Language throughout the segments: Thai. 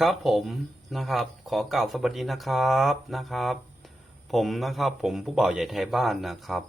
ครับผมนะครับ ขอกล่าวสวัสดีนะครับนะครับ ผมนะครับ ผมผู้บ่าวใหญ่ไทยบ้านนะครับ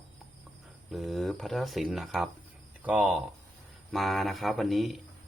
หรือพัฒนศิลป์นะครับ ก็มานะครับ วันนี้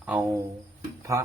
เอาพระ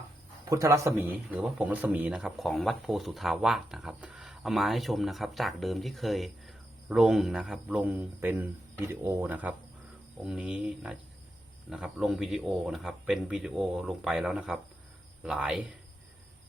พุทธรัศมี หรือว่าผงรัศมีนะครับ ของวัดโพสุทาวาสนะครับ เอามาให้ชมนะครับ จากเดิมที่เคยลงนะครับ ลงเป็นวิดีโอนะครับ องค์นี้นะนะครับ ลงวิดีโอนะครับ เป็นวิดีโอลงไปแล้วนะครับ หลาย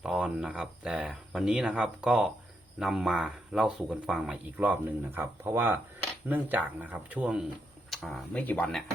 ตอนนะครับ แต่วันนี้นะครับก็นำมาเล่าสู่กันฟังใหม่อีกรอบหนึ่งนะครับ เพราะว่าเนื่องจากนะครับช่วงไม่กี่วันเนี่ย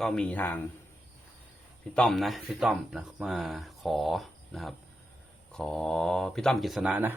ก็มีทางพี่ต้อมนะพี่ต้อมนะมาขอนะครับ ขอพี่ต้อมกิษณะนะ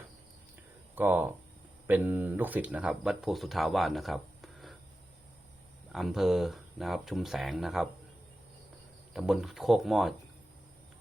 ก็เป็นลูกศิษย์นะครับ วัดโพสุทธาวาสนะครับอำเภอนะครับ ชุมแสงนะครับตำบลโคกหม้อ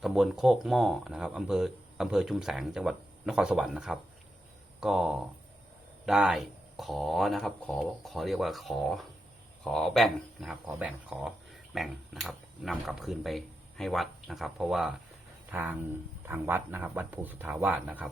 ตำบลโคกหม้อนะครับอำเภอ อำเภอชุมแสงจังหวัดนครสวรรค์นะครับ ก็ได้ขอนะครับ ขอขอเรียกว่าขอ ขอแบ่งนะครับ ขอแบ่งขอแบ่งนะครับนำกลับคืนไปให้วัดนะครับ เพราะว่าทางทางวัดนะครับ วัดโพสุทธาวาสนะครับ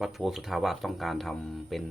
วัดโพสุทธาวาสต้องการทำเป็น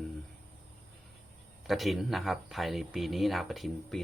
กระถินนะครับ ภายในปีนี้นะครับกระถินปี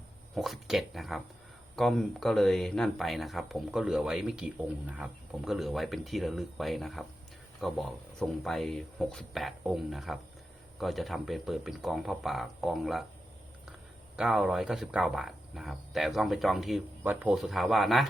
2567 นะครับ ก็ก็เลยนั่นไปนะครับ ผมก็เหลือไว้ไม่กี่องค์นะครับ ผมก็เหลือไว้เป็นที่ระลึกไว้นะครับ ก็บอกส่งไป 68 องค์นะครับ ก็จะทำเป็นเปิดเป็นกองผ้าป่ากองละ 999 บาทนะครับ แต่ต้องไปจองที่วัดโพสุทาวาสนะ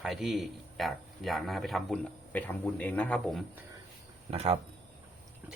ใครที่อยากอยากนะไปทำบุญไปทำบุญเองนะครับ ผมนะครับ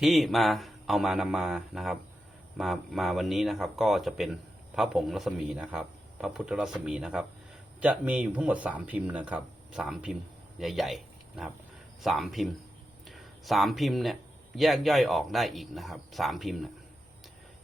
ที่มาเอามานำมานะครับ มามาวันนี้นะครับ ก็จะเป็นพระผงรัศมีนะครับ พระพุทธรัศมีนะครับ จะมีอยู่ทั้งหมดสามพิมพ์นะครับสามพิมพ์ใหญ่ ๆนะครับสามพิมพ์สามพิมพ์เนี่ยแยกย่อยออกได้อีกนะครับสามพิมพ์เนี่ย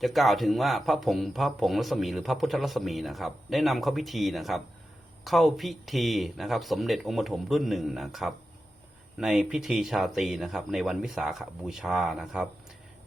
จะกล่าวถึงว่าพระผงพระผงรัศมีหรือพระพุทธรัศมีนะครับ ได้นำเข้าพิธีนะครับ เข้าพิธีนะครับ สมเด็จองค์ปฐมรุ่นหนึ่งนะครับ ในพิธีชาตรีนะครับ ในวันวิสาขบูชานะครับ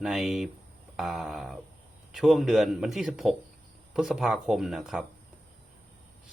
ในช่วงเดือนวันที่ 16 พฤษภาคมนะครับ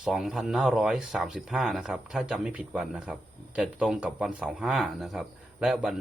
2535 นะครับ ถ้าจำไม่ผิดวันนะครับ จะตรงกับวันเสาร์ห้านะครับ และวัน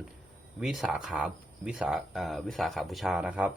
วิสาขาวิสาวิสาขาบูชานะครับ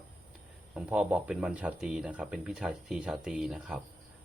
หลวงพ่อบอกเป็นวันชาตีนะครับ เป็นพิธีชาตีนะครับ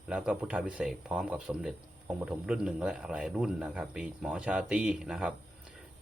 แล้วก็พุทธาพิเศษพร้อมกับสมเด็จองค์ปฐมรุ่นหนึ่งและหลายรุ่นนะครับ ปีหมอชาตีนะครับ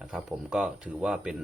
นะครับ ผมก็ถือว่าเป็น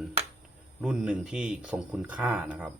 รุ่นหนึ่งที่ทรงคุณค่านะครับ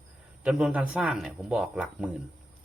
จำนวนการสร้างเนี่ยผมบอกหลักหมื่น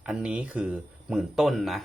อันนี้คือหมื่นต้นนะ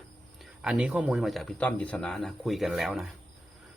อันนี้ข้อมูลมาจากพี่ต้อมกิษณะนะคุยกันแล้วนะ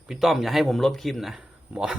พี่ต้อมอย่าให้ผมลบคลิปนะบอก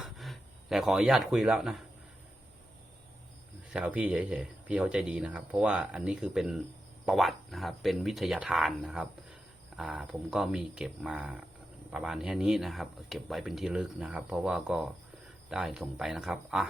แต่ขออนุญาตคุยแล้วนะแซวพี่เฉยๆพี่เขาใจดีนะครับ เพราะว่าอันนี้คือเป็นประวัตินะครับ เป็นวิทยาทานนะครับ อ่า ผมก็มีเก็บมาประมาณแค่นี้นะครับ เก็บไว้เป็นที่ลึกนะครับ เพราะว่าก็ได้ส่งไปนะครับ อะ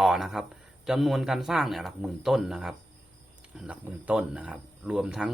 ต่อนะครับจำนวนการสร้างเนี่ยหลักหมื่นต้นนะครับ หลักหมื่นต้นนะครับ รวมทั้ง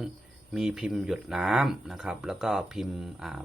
มีพิมพ์หยดน้ำนะครับ แล้วก็พิมพ์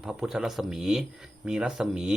พระพุทธรัศมี มีรัศมี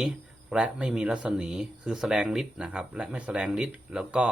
และไม่มีรัศมีคือแสดงฤทธิ์นะครับ และไม่แสดงฤทธิ์แล้วก็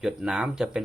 หยดน้ำจะเป็น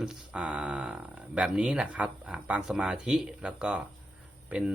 แบบนี้แหละครับปางสมาธิแล้วก็เป็น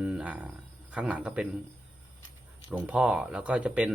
ข้างหลังก็เป็นหลวงพ่อแล้วก็จะเป็น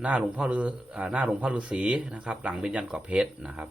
หน้าหลวงพ่อฤาอ่าหน้าหลวงพ่อฤาษีนะครับ หลังเป็นยันกอบเพชรนะครับ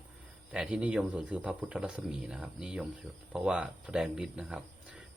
แต่ที่นิยมสุดคือพระพุทธรัศมีนะครับ นิยมสุด เพราะว่าแสดงฤทธิ์นะครับ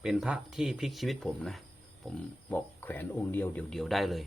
เป็นพระที่พลิกชีวิตผมนะ ผมบอกแขวนองค์เดียวเดียวๆได้เลย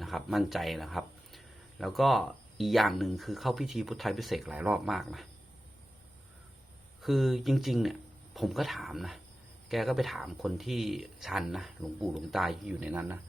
นะครับ มั่นใจนะครับ แล้วก็อีกอย่างหนึ่งคือเข้าพิธีพุทธไทยพิเศษกหลายรอบมากนะคือจริง ๆ เนี่ย ผมก็ถามนะแกก็ไปถามคนที่ชันนะหลวงปู่หลวงตาที่อยู่ในนั้นนะ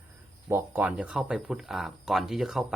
บอกก่อนจะเข้าไปพุทธอ่าก่อนที่จะเข้าไป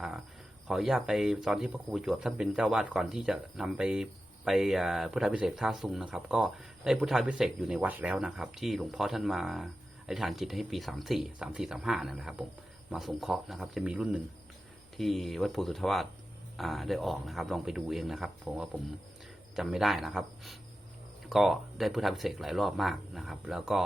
อ่า ออนุญาตไปตอนที่พระครูประจวบท่านเป็นเจ้าวาดก่อนที่จะนำไปไปพุทธาพิเศษท่าซุงนะครับ ก็ได้พุทธาพิเศษอยู่ในวัดแล้วนะครับ ที่หลวงพ่อท่านมาอธิษฐานจิตให้ปีสามสี่สามสี่สามห้านะครับ ผมมาสงเคราะห์นะครับ จะมีรุ่นหนึ่งที่วัดโพสุทธวาสได้ออกนะครับ ลองไปดูเองนะครับ ผมว่าผมจำไม่ได้นะครับ ก็ได้พุทธาพิเศษหลายรอบมากนะครับ แล้วก็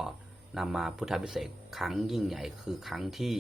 นำมาพุทธาพิเศษครั้งยิ่งใหญ่คือครั้งที่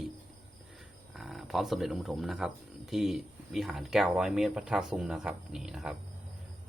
พร้อมสมเด็จองค์ปฐมนะครับ ที่ วิหารแก้วร้อยเมตรพระธาตุซุงนะครับนี่นะครับ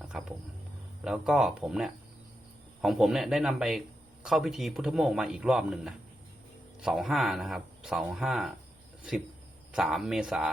นะครับผมแล้วก็ผมเนี่ยของผมเนี่ยได้นำไปเข้าพิธีพุทธโมกมาอีกรอบหนึ่งนะเสาห้านะครับเสาห้าสิบสามเมษา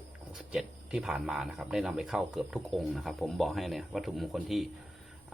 2567ที่ผ่านมานะครับ ได้นำไปเข้าเกือบทุกองค์นะครับ ผมบอกให้เนี่ยวัตถุมงคลที่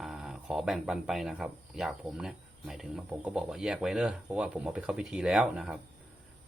อขอแบ่งปันไปนะครับ อยากผมเนี่ยหมายถึงว่าผมก็บอกว่าแยกไว้เนอะเพราะว่าผมเอาไปเข้าพิธีแล้วนะครับ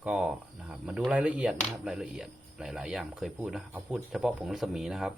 ก็นะครับมาดูรายละเอียดนะครับรายละเอียด หลาย ๆ อย่างเคยพูดนะ เอาพูดเฉพาะผงรัศมีนะครับ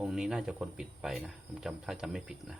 องค์นี้น่าจะคนปิดไปนะผมจำถ้าจำไม่ผิดนะ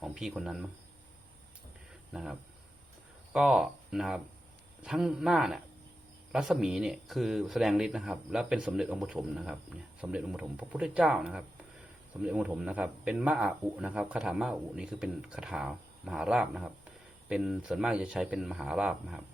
ของพี่คนนั้นมั้งนะครับ ก็นะครับทั้งหน้าเนี่ยรัศมีเนี่ยคือแสดงฤทธิ์นะครับ แล้วเป็นสมเด็จองค์ปฐมนะครับสมเด็จองค์ปฐมพระพุทธเจ้านะครับ สมเด็จองค์ปฐมนะครับ เป็นมะอาอุนะครับคาถามะอาอุนี่คือเป็นคาถามหาราบนะครับ เป็นส่วนมากจะใช้เป็นมหาราบนะครับ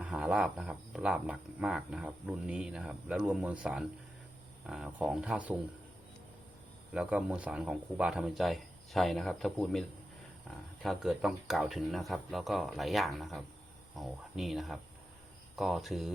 มหาราบนะครับราบหนักมากนะครับ รุ่นนี้นะครับ แล้วรวมมวลสารอของท่าซุง แล้วก็มวลสารของครูบาธรรมใจใช่นะครับ ถ้าพูดไม่ถ้าเกิดต้องกล่าวถึงนะครับ แล้วก็หลายอย่างนะครับโอ้นี่นะครับ ก็ถือ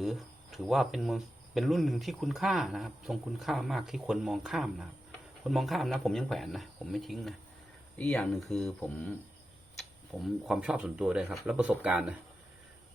ถือว่าเป็นมวลเป็นรุ่นหนึ่งที่คุณค่านะครับ ทรงคุณค่ามากที่คนมองข้ามนะครับ คนมองข้ามนะ ผมยังแขวนนะผมไม่ทิ้งนะอีกอย่างหนึ่งคือผมผมความชอบส่วนตัวด้วยครับ แล้วประสบการณ์นะ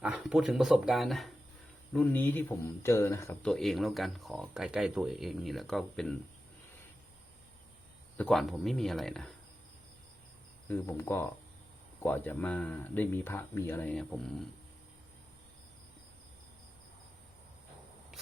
อะพูดถึงประสบการณ์นะรุ่นนี้ที่ผมเจอนะครับตัวเองแล้วกันขอใกล้ๆตัวเองนี่แหละก็เป็นแต่ก่อนผมไม่มีอะไรนะคือผมก็กว่าจะมาได้มีพระมีอะไรเนี่ยผม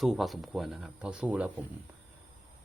สู้พอสมควรนะครับ พอสู้แล้วผม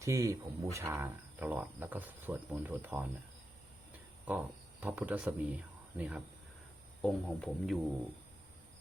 ที่ผมบูชาตลอดแล้วก็สวดมนต์สวดพรเนี่ยก็พระพุทธสมีนี่ครับ องค์ของผมอยู่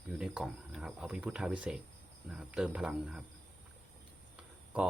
อยู่ในกล่องนะครับ เอาไปพุทธาพิเศษนะครับ เติมพลังนะครับ ก็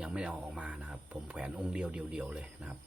ยังไม่ได้เอาออกมานะครับ ผมแขวนองค์เดียวเดียวเลยนะครับ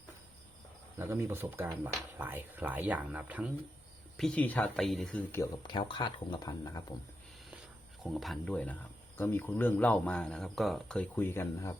แล้วก็มีประสบการณ์หลายหลายหลายอย่างนะครับ ทั้งพิธีชาตรีนี่คือเกี่ยวกับแค้วคาดคงกระพันนะครับ ผมคงกระพันด้วยนะครับ ก็มีเรื่องเล่ามานะครับ ก็เคยคุยกันนะครับ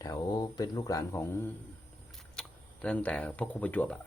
แถวเป็นลูกหลานของตั้งแต่พระครูประจวบอะ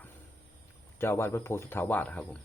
เจ้าวาดวัดโพธิ์สุทธาวาสอะครับผม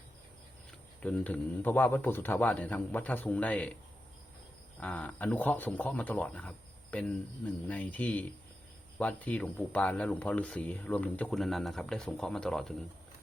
จนถึงเพราะว่าวัดโพสุทธาวาสเนี่ยทางวัดท่าซุงได้อาอนุเคราะห์สงเคราะห์มาตลอดนะครับ เป็นหนึ่งในที่วัดที่หลวงปู่ปานและหลวงพ่อฤาษีรวมถึงเจ้าคุณนันต์นะครับ ได้สงเคราะห์มาตลอดถึง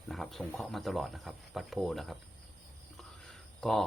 นะครับ สงเคราะห์มาตลอดนะครับ วัดโพนะครับ ก็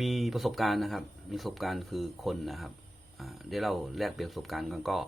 มีประสบการณ์นะครับ มีประสบการณ์คือคนนะครับได้เล่าแลกเปลี่ยนประสบการณ์กันก็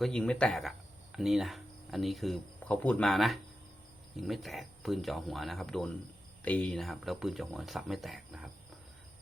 ก็ยิงไม่แตกอะ อันนี้นะ อันนี้คือเขาพูดมานะ ยิงไม่แตกปืนจ่อหัวนะครับ โดนตีนะครับ แล้วปืนจ่อหัวสับไม่แตกนะครับ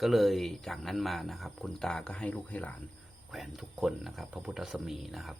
ก็เลยจากนั้นมานะครับ คุณตาก็ให้ลูกให้หลานแขวนทุกคนนะครับ พระพุทธสมีนะครับ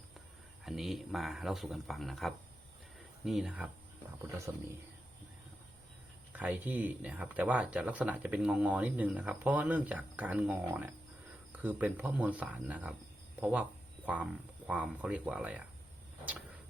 อันนี้มาเล่าสู่กันฟังนะครับ นี่นะครับ พระพุทธสมีใครที่เนี่ยครับ แต่ว่าจะลักษณะจะเป็นงองอนิดนึงนะครับ เพราะว่าเนื่องจากการงอเนี่ยคือเป็นเพ่อมวลสารนะครับ เพราะว่าความความเขาเรียกว่าอะไรอะ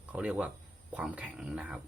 เขาเรียกว่าความแข็งนะครับ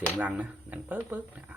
สียงดังนะดังเปิ๊กเปิ๊กเนี่ย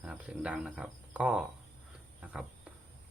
นะครับเสียงดังนะครับ ก็นะครับ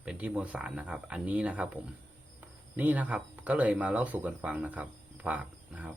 เป็นที่มวลสารนะครับ อันนี้นะครับผมนี่นะครับ ก็เลยมาเล่าสู่กันฟังนะครับ ฝากนะครับ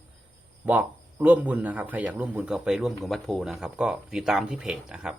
บอกร่วมบุญนะครับใครอยากร่วมบุญก็ไปร่วมกับวัดโพนะครับ ก็ติดตามที่เพจนะครับ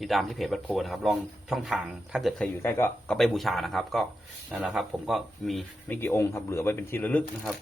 ติดตามที่เพจวัดโพนะครับ ลองช่องทาง ถ้าเกิดใครอยู่ใกล้ก็ก็ไปบูชานะครับ ก็นั่นแหละครับ ผมก็มีไม่กี่องค์ครับเหลือไว้เป็นที่ระลึกนะครับ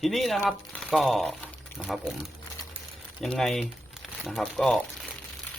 ทีนี้นะครับ ก็นะครับ ผมยังไง นะครับ ก็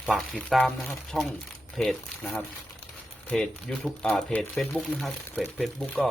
ฝากติดตามนะครับช่องเพจนะครับเพจ YouTube อ่าเพจ Facebook นะครับเพจ Facebook ก็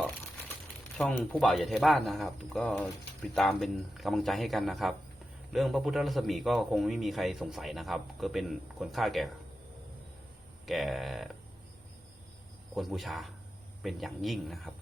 ช่องผู้บ่าวใหญ่ไทยบ้านนะครับ ก็ติดตามเป็นกำลังใจให้กันนะครับ เรื่องพระพุทธรัศมีก็คงไม่มีใครสงสัยนะครับ ก็เป็นคนค่าแก่ แก่ควรบูชาเป็นอย่างยิ่งนะครับ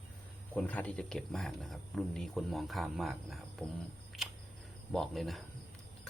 คนค่าที่จะเก็บมากนะครับ รุ่นนี้คนมองข้ามมากนะครับ ผมบอกเลยนะ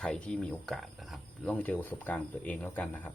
ใครที่มีโอกาสนะครับต้องเจอประสบการณ์ตัวเองแล้วกันนะครับ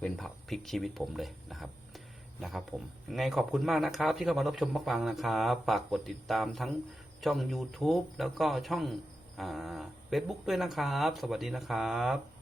เป็นผักพลิกชีวิตผมเลยนะครับนะครับ ผมยังไงขอบคุณมากนะครับ ที่เข้ามารับชมมากฟังนะครับฝากกดติดตามทั้งช่อง YouTube แล้วก็ช่องเฟซบุ๊กด้วยนะครับ สวัสดีนะครับ